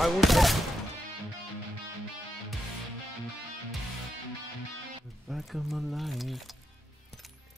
I will check. Back of my life.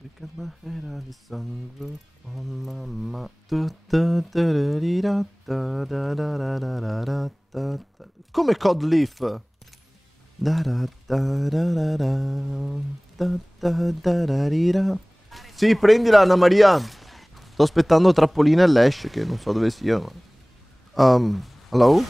Look at my head on the sunroof on my mind. Come Cod Leaf? Sì, prendila Anna Maria. Sto aspettando Trappolina e Lash che non so dove siano. Um, hello?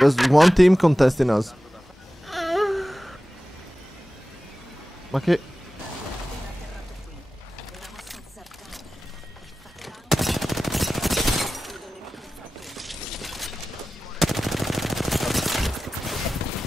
There's one team contesting us. Che...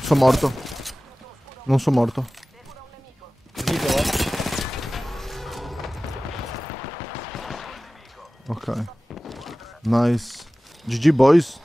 Sono morto. Non sono morto. Ok. Nice. GG boys.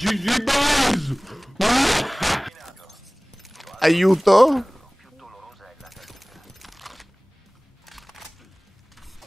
GG Boys! Aiuto.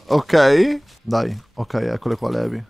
Ok. Dai. Ok, eccole qua le Abby.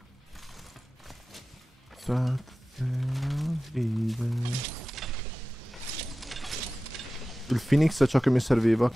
Il Phoenix è ciò che mi serviva.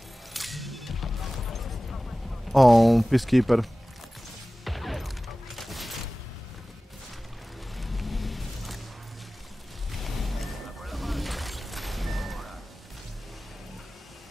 Oh, un peacekeeper.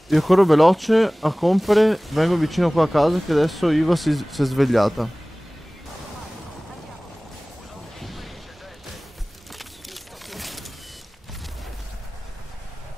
Io corro veloce a compere, vengo vicino qua a casa che adesso Iva si, si è svegliata.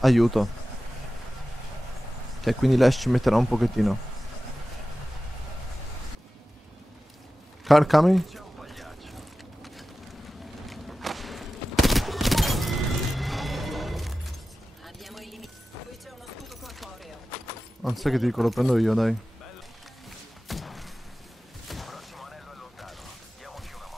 Aiuto. Ok, quindi Lash ci metterà un pochettino. Car coming? Sai che ti dico, lo prendo io, dai.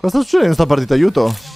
Cosa sta succedendo in sta partita? Aiuto!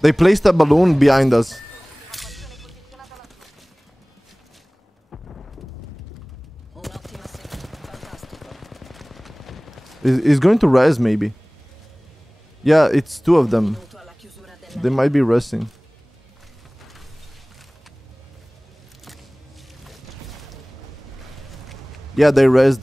They placed a balloon behind us. He's going to res maybe. Yeah, it's two of them. They might be resting. Yeah, they resed.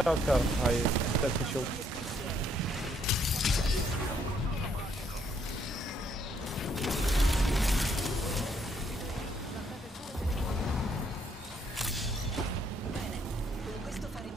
Get out car, I set the shield.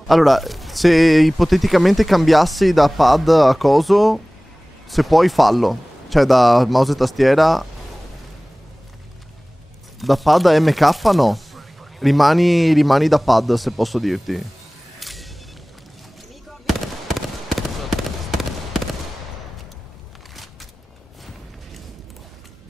Allora, se ipoteticamente cambiassi da pad a coso, se puoi fallo. Cioè da mouse e tastiera. Da pad a MK no. Rimani, rimani da pad se posso dirti.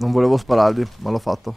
Non volevo sparargli, ma l'ho fatto.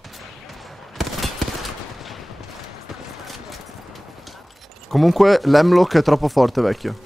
Comunque l'Hemlock è troppo forte, vecchio.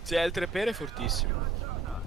Sì, il 3 per è fortissimo.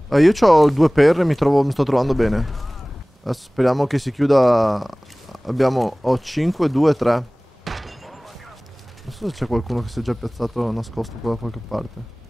Eh, io ho il 2 per e mi, trovo, mi sto trovando bene. Adesso speriamo che si chiuda. Abbiamo. Ho 5, 2, 3. Non so se c'è qualcuno che si è già piazzato nascosto qua da qualche parte.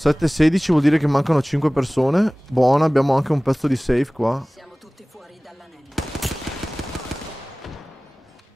7-16 vuol dire che mancano 5 persone. Buona, abbiamo anche un pezzo di safe qua. Siamo tutti fuori dall'anello.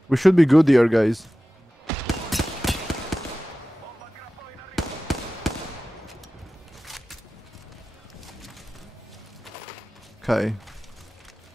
We should be good here, guys. Ok.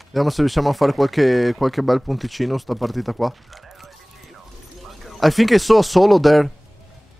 Vediamo se riusciamo a fare qualche, qualche bel punticino sta partita qua. I think I saw a solo there.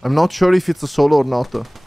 I'm not sure if it's a solo or not.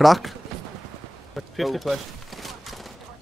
Crack. 50 flash.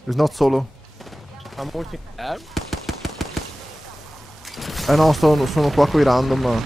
It's not solo. I'm ulting. Eh? Eh no, sono, sono qua coi random.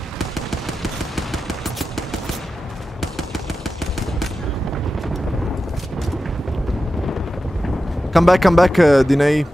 Come back, come back, uh, Diney.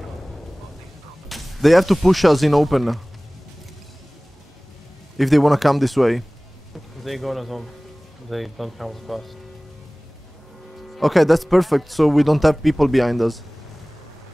They have to push us in open. If they wanna come this way. They go on own. They don't come with us. Okay, that's perfect, so we don't have people behind us.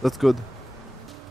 That's good.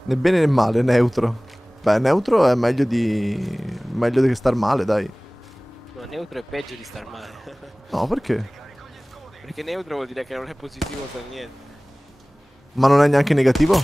Né bene né male, neutro. Beh, neutro è meglio di... meglio di star male, dai. No, neutro è peggio di star male. No, perché? Perché neutro vuol dire che non è positivo per niente. Ma non è neanche negativo?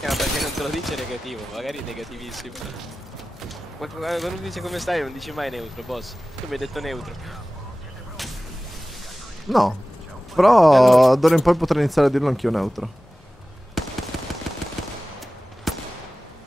Eh, ma perché non te lo dice negativo, magari è negativissimo. Quando dice come stai non dice mai neutro, boss. Tu mi hai detto neutro. No. Però d'ora in poi potrei iniziare a dirlo anch'io neutro.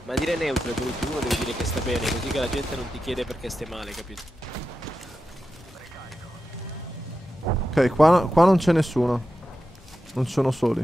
Ma dire neutro è brutto, uno deve dire che sta bene, così che la gente non ti chiede perché stai male, capito? Ok, qua, qua non c'è nessuno. Non ci sono soli.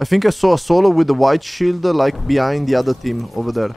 I think I saw a solo with the white shield like behind the other team over there.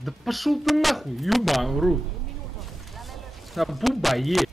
Да пошел ты нахуй, ебаный рот. Да бубае.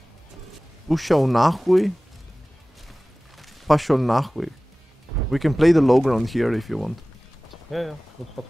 Pusha un nahui. Pasha un nahui. We can play the low ground here if you want. Yeah, yeah, good spot.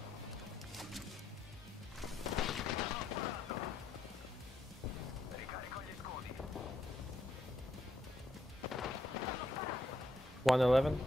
One eleven.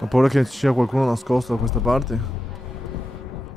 Ho paura che ci sia qualcuno nascosto da questa parte.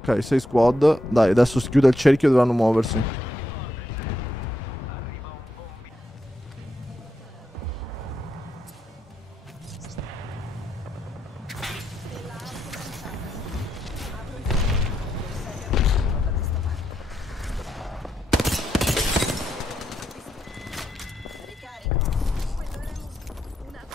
Ok, 6 squad. Dai, adesso si chiude il cerchio e dovranno muoversi.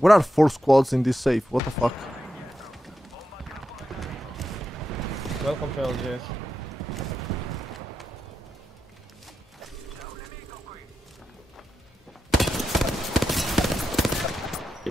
What are four squads in this safe? What the fuck? Welcome to LGS.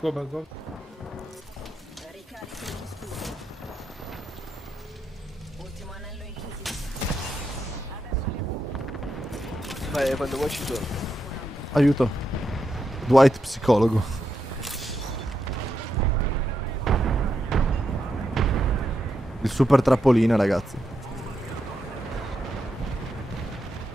Go back, go. Ricarico gli scudi. Ultimo anello. Vai, quando vuoi ci sono. Aiuto. Dwight psicologo. Il super trappolina, ragazzi.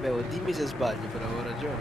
Beh, oh, dimmi se sbaglio, però avevo ragione.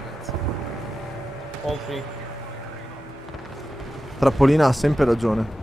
All three. Trappolina ha sempre ragione.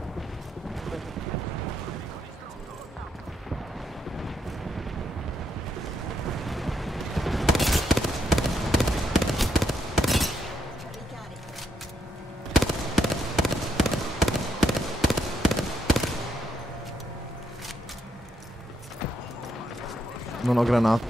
Non ho granate.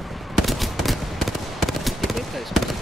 Metta è, scusa?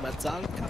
Mazzalca?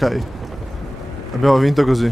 Ok. Abbiamo vinto così.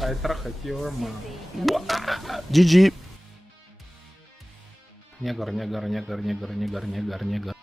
I трахать your. GG. Негр, негр, негр, негр, негр, негр, негр.